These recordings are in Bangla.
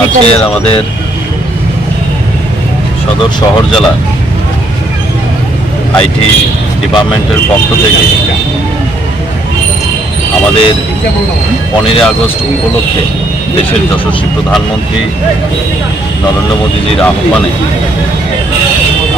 আজকের আমাদের সদর শহর জেলা আইটি ডিপার্টমেন্টের পক্ষ থেকে আমাদের পনেরোই আগস্ট উপলক্ষে দেশের যশস্বী প্রধানমন্ত্রী নরেন্দ্র মোদীজির আহ্বানে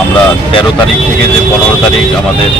আমরা তেরো তারিখ থেকে যে পনেরো তারিখ আমাদের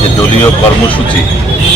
যে দলীয় কর্মসূচি,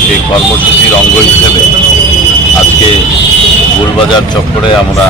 সেই কর্মসূচির অঙ্গ হিসেবে আজকে গোলবাজার চক্করে আমরা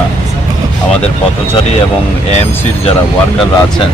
আমাদের পথচারী এবং এএমসির যারা ওয়ার্কাররা আছেন,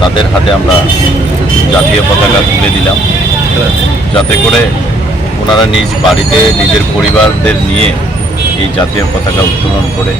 তাদের হাতে আমরা জাতীয় পতাকা তুলে দিলাম। যাতে করে ওনারা নিজ বাড়িতে, নিজের পরিবারদের নিয়ে এই জাতীয় পতাকা উত্তোলন করে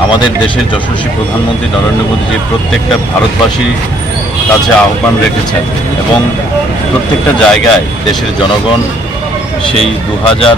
আমাদের দেশের যশস্বী প্রধানমন্ত্রী নরেন্দ্র মোদীজি প্রত্যেকটা ভারতবাসীর কাছে আহ্বান রেখেছেন এবং প্রত্যেকটা জায়গায় দেশের জনগণ সেই দু হাজার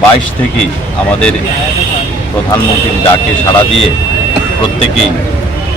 বাইশ থেকেই আমাদের প্রধানমন্ত্রীর ডাকে সাড়া দিয়ে প্রত্যেকেই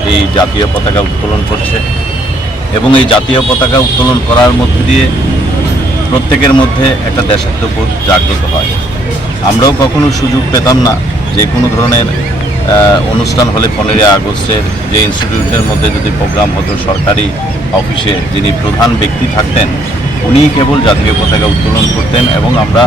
এই জাতীয় পতাকা উত্তোলন করছে এবং এই জাতীয় পতাকা উত্তোলন করার মধ্যে দিয়ে প্রত্যেকের মধ্যে একটা দেশাত্মবোধ জাগ্রত হয়। আমরাও কখনো সুযোগ পেতাম না যে কোনো ধরনের অনুষ্ঠান হলে পনেরোই আগস্টের যে ইনস্টিটিউটের মধ্যে যদি প্রোগ্রাম হতো সরকারি অফিসে যিনি প্রধান ব্যক্তি থাকতেন, উনিই কেবল জাতীয় পতাকা উত্তোলন করতেন এবং আমরা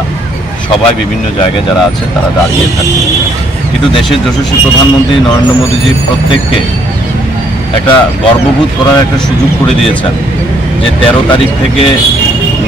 সবাই বিভিন্ন জায়গায় যারা আছে, তারা দাঁড়িয়ে থাকতেন। কিন্তু দেশের যশস্বী প্রধানমন্ত্রী নরেন্দ্র মোদীজি প্রত্যেককে একটা গর্ববোধ করার একটা সুযোগ করে দিয়েছেন যে তেরো তারিখ থেকে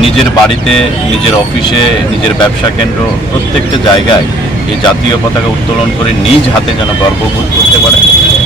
নিজের বাড়িতে, নিজের অফিসে, নিজের ব্যবসা কেন্দ্র, প্রত্যেকটা জায়গায় এই জাতীয় পতাকা উত্তোলন করে নিজ হাতে যেন গর্ববোধ করতে পারে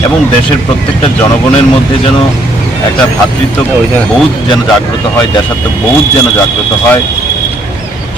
এবং দেশের প্রত্যেকটা জনগণের মধ্যে যেন একটা ভ্রাতৃত্ব বোধ যেন জাগ্রত হয় দেশাত্ম বোধ যেন জাগ্রত হয়,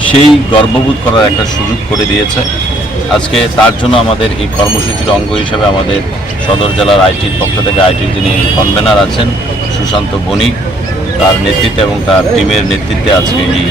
সেই গর্ববোধ করার একটা সুযোগ করে দিয়েছে। আজকে তার জন্য আমাদের এই কর্মসূচির অঙ্গ হিসাবে আমাদের সদর জেলার আইটির পক্ষ থেকে আইটির যিনি কনভেনার আছেন সুশান্ত বণিক। তার নেতৃত্বে এবং তার টিমের নেতৃত্বে আজকে এই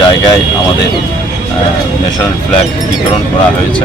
জায়গায় আমাদের ন্যাশনাল ফ্ল্যাগ বিতরণ করা হয়েছে।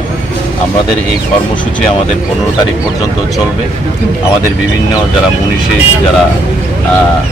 আমাদের এই কর্মসূচি আমাদের পনেরো তারিখ পর্যন্ত চলবে। আমাদের বিভিন্ন যারা মনীষী, যারা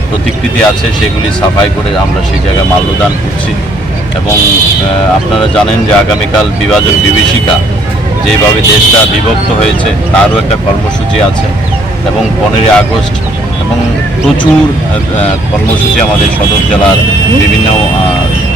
প্রতিকৃতি আছে, সেগুলি সাফাই করে আমরা সেই জায়গায় মাল্যদান করছি। এবং আপনারা জানেন যে আগামীকাল বিভাজন বিভীষিকা, যেভাবে দেশটা বিভক্ত হয়েছে, তারও একটা কর্মসূচি আছে। এবং পনেরোই আগস্ট এবং প্রচুর কর্মসূচি আমাদের সদর জেলার বিভিন্ন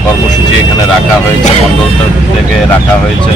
কর্মসূচি এখানে রাখা হয়েছে মণ্ডল থেকে রাখা হয়েছে।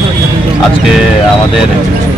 আজকে আমাদের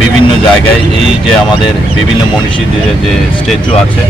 বিভিন্ন জায়গায় এই যে আমাদের বিভিন্ন মনীষীদের যে স্ট্যাচু আছে,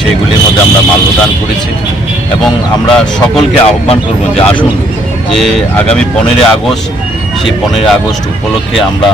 সেগুলির মধ্যে আমরা মাল্যদান করেছি এবং আমরা সকলকে আহ্বান করব যে আসুন, যে আগামী পনেরোই আগস্ট, সেই পনেরোই আগস্ট উপলক্ষে আমরা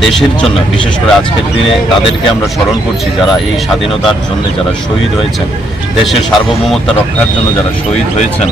দেশের জন্য, বিশেষ করে আজকের দিনে তাদেরকে আমরা স্মরণ করছি যারা এই স্বাধীনতার জন্য যারা শহীদ হয়েছেন, দেশের সার্বভৌমত্ব রক্ষার জন্য যারা শহীদ হয়েছেন,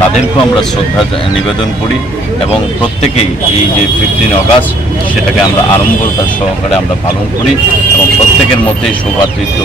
তাদেরকেও আমরা শ্রদ্ধা নিবেদন করি এবং প্রত্যেকেই এই যে ফিফটিন অগাস্ট সেটাকে আমরা আড়ম্বরতার সহকারে আমরা পালন করি এবং প্রত্যেকের মধ্যেই সৌভাতৃত্ব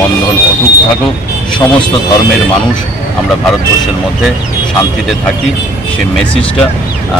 বন্ধন অটুট থাকুক। সমস্ত ধর্মের মানুষ আমরা ভারতবর্ষের মধ্যে শান্তিতে থাকি। সেই মেসেজটা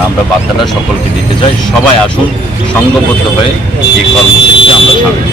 আমরা বার্তাটা সকলকে দিতে চাই। সবাই আসুন সঙ্গবদ্ধ হয়ে এই কর্মসূচিতে আমরা সামিল।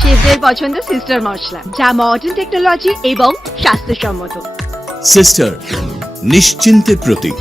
শেফদের পছন্দ সিস্টার মশলা যা মডার্ন টেকনোলজি এবং স্বাস্থ্যসম্মত। সিস্টার নিশ্চিন্তের প্রতীক।